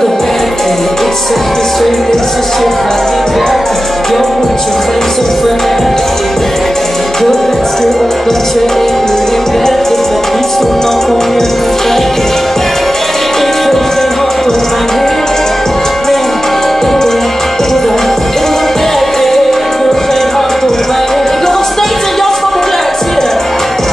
de en ik zeg je straight, deze shit gaat niet werken Je moet je bent stil omdat je één uur in bed Ik ben niet stom, dan kom je Ik wil geen hand om mijn Nee, ik wil, de, de geen heen Ik wil nog steeds een jas van plek, zie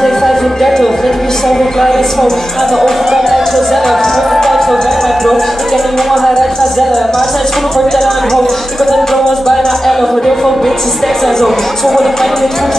geen 35 Denk jezelf een kleine schoon Aan de overkant gezellig. Met tijd zo weg mijn bro Ik ken een jongen, hij rijdt gazelle Maar zijn schoenen vertellen aan hoofd Ik had een droom was bijna 11 Maar heel veel bitches, tekst en zo. Schoenen mij niet goed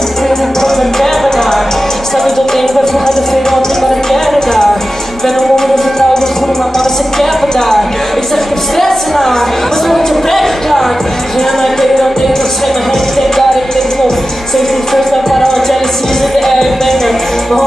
Ik kom een derde daar. Sta niet op één, ik ben vroeg uit de vinger Want ik ben een derde daar. Ik ben een jongen, vertrouwen met groen Maar mannen zijn kerpen daar. Ik zeg ik heb stress in haar. Maar zo wordt je plek geklaard Ja, maar ik weet dan dit Nog mijn hand, ik denk ik denk nog 17 first time, para is in de air, ik ben Maar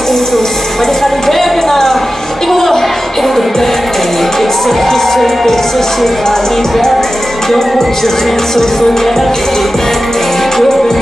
spiritus Maar dit gaat niet werken na Ik wil er, ik wil er werken Ik zeg je zeep, ik zeg je gaat niet werken Je moet je grenzen verwerken Je bent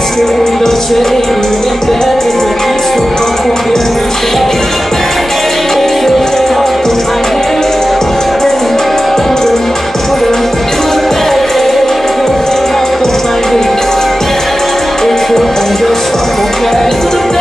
stil omdat je in je bent Ik ben niets doen, dan kom je niet verder Ik wil geen hand op mijn heen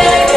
Ik